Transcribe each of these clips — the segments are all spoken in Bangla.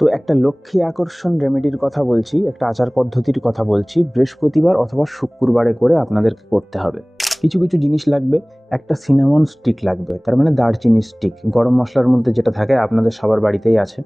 তো একটা লক্ষ্মী আকর্ষণ রেমেডির কথা বলছি, একটা আচার পদ্ধতির কথা বলছি, বৃহস্পতিবার অথবা শুক্রবারে করে আপনাদেরকে করতে হবে। কিছু কিছু জিনিস লাগবে, একটা সিনামন স্টিক লাগবে, তার মানে দারচিনি স্টিক গরম মশলার মধ্যে যেটা থাকে আপনাদের সবার বাড়িতেই আছে।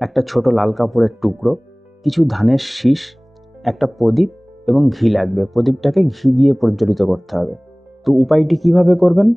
একটা ছোট লাল কাপড়ের টুকরো, কিছু ধানের শীষ, একটা প্রদীপ এবং ঘি লাগবে। প্রদীপটাকে ঘি দিয়ে প্রজ্বলিত করতে হবে। তো উপায়টি কীভাবে করবেন?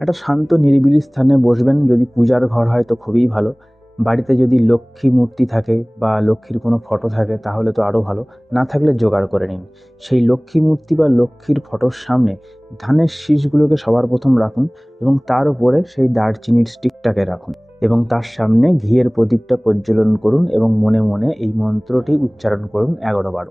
একটা শান্ত নিরিবিলি স্থানে বসবেন, যদি পূজার ঘর হয় তো খুবই ভালো। বাড়িতে যদি লক্ষ্মী মূর্তি থাকে বা লক্ষ্মীর কোনো ফটো থাকে তাহলে তো আরও ভালো। না থাকলে জোগাড় করে নিন। সেই লক্ষ্মী মূর্তি বা লক্ষ্মীর ফটোর সামনে ধানের শীষগুলোকে সবার প্রথম রাখুন এবং তার উপরে সেই দারচিনির স্টিকটাকে রাখুন এবং তার সামনে ঘিয়ের প্রদীপটা প্রজ্বলন করুন এবং মনে মনে এই মন্ত্রটি উচ্চারণ করুন এগারো বার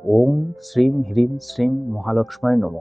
ওম, শ্রীম, হ্রিম, শ্রীম, মহালক্ষ্ময় নম।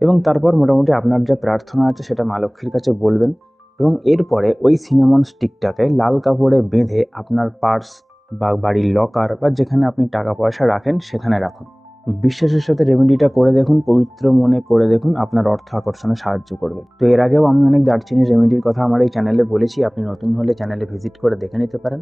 এবং তারপর মোটামুটি আপনার যা প্রার্থনা আছে সেটা মা লক্ষ্মীর কাছে বলবেন। এবং এরপরে ওই সিনেমন স্টিকটাকে লাল কাপড়ে বেঁধে আপনার পার্স বা বাড়ির লকার বা যেখানে আপনি টাকা পয়সা রাখেন সেখানে রাখুন। বিশ্বাসের সাথে রেমেডিটা করে দেখুন, পবিত্র মনে করে দেখুন, আপনার অর্থ আকর্ষণে সাহায্য করবে। তো এর আগেও আমি অনেক দারচিনি রেমেডির কথা আমার এই চ্যানেলে বলেছি, আপনি নতুন হলে চ্যানেলে ভিজিট করে দেখে নিতে পারেন।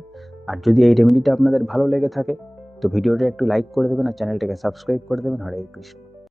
আর যদি এই রেমেডিটা আপনাদের ভালো লেগে থাকে, তো ভিডিওটা একটু লাইক করে দেবেন আর চ্যানেলটাকে সাবস্ক্রাইব করে দেবেন। হরে কৃষ্ণ।